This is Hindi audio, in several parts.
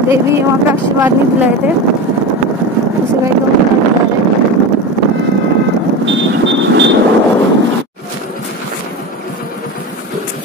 देवी, वहाँ पे आशीर्वाद नहीं दिलाए थे। उसे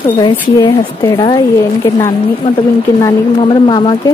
तो वैसे ये हस्तेड़ा, ये इनके नानी मतलब इनके नानी के मतलब मामा के।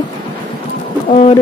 और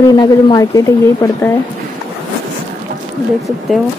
रीना का जो मार्केट है, यही पड़ता है। देख सकते हो।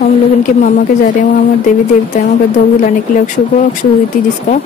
हम लोग इनके मामा के जा रहे हैं, वहाँ हमारे देवी देवता है, वहाँ पर धोख दिलाने के लिए अक्षु को, अक्षु हुई थी जिसका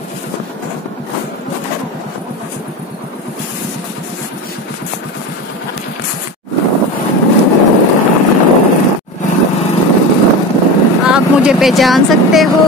आप मुझे पहचान सकते हो।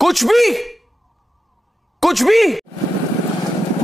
कुछ भी? कुछ भी?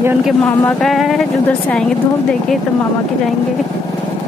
ये उनके मामा का है उधर से आएँगे धूप देखे तो मामा के जाएँगे।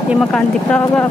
ये मकान दिख रहा होगा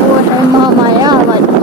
वो है महामाया हमारी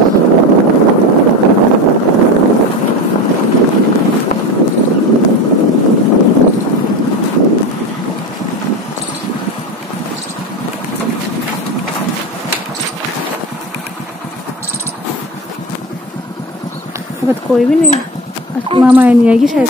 तो कोई भी नहीं मामा नहीं आएगी शायद।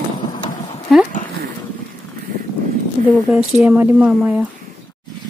है? देखो कैसी है हमारी मामा या।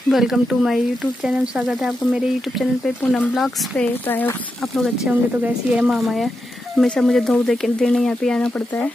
Welcome to my YouTube channel स्वागत है आपको मेरे यूट्यूब चैनल पे, पूनम ब्लॉग्स पे। तो होप आप लोग अच्छे होंगे तो कैसी है मामा या। हमेशा मुझे धोख दे के, देने यहाँ पे आना पड़ता है।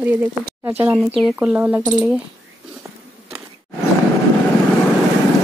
और ये देखो चाचा लाने के लिए कुल्ला वल्ला कर लिए।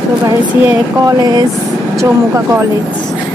तो वैसे है कॉलेज चोमू का कॉलेज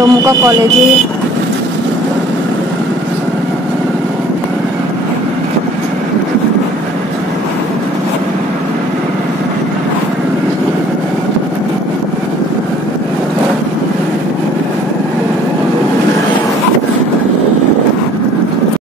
देखो का कॉलेज है।